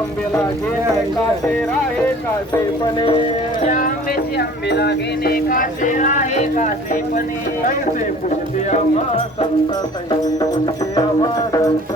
आंबे लागे कासे राहे कासे पणे. आंब्याची आंबे लागेने कासे राहे कासे आम्हा संत तैसे आम्हा संत.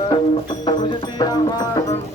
आम्हा संत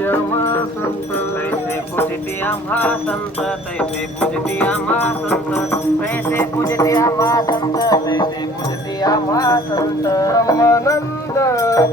आम्हा संत. तैसे आम्हा संत तैसे आम्हा संत. तैसे आम्हा संत तैसे आम्हा संत. ब्रह्मानंद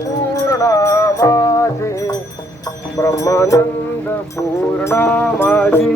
पूर्णामा. ब्रह्मानंद पूर्णा माझी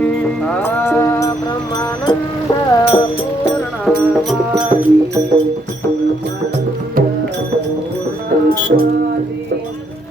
ब्रह्मानंद पूर्ण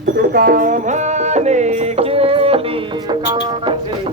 तुका म्हणे केली काळजी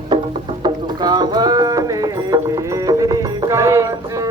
तुका म्हणे केली काळजी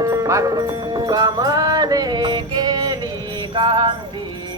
तुकामने केली कांती।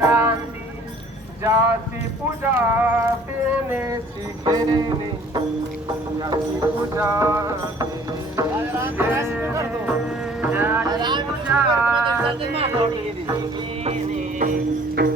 कांती ज्याची पूजा पूजा केली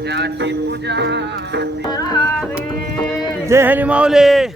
ज्याची पूजा जय हरी माऊले.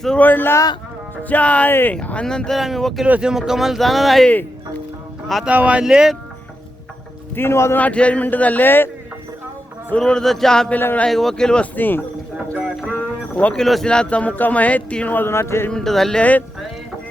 सुरवडला चहा आहे आणि नंतर आम्ही वकील वस्ती मुक्कामाला जाणार आहे. आता वाजले तीन वाजून अठ्ठेचाळीस मिनटं झाले. सुरवडचा चहा पिल्याकडे आहे वकील वस्ती. वकील वस्तीला आजचा मुक्काम आहे. तीन वाजून अठ्ठेचाळीस मिनटं झाले आहेत.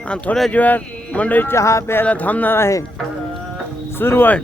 आणि थोड्याच वेळात मंडळी चहा प्यायला थांबणार आहे. सुरवड.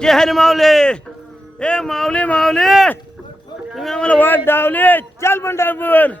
जे हरी माऊले. ए माऊले माऊले. तुम्ही आम्हाला वाट डावली चल पंढरपूर.